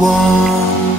warm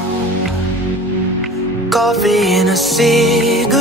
Coffee and a cigarette.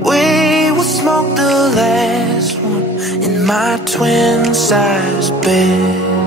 We will smoke the last one In my twin-size bed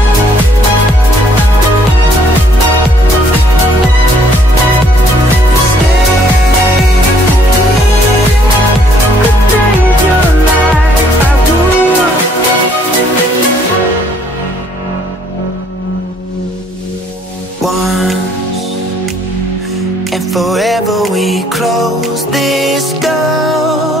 And forever we close this door.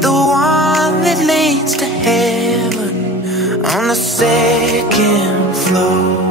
The one that leads to heaven On the second floor